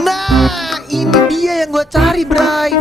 Nah, ini dia yang gue cari, Bray.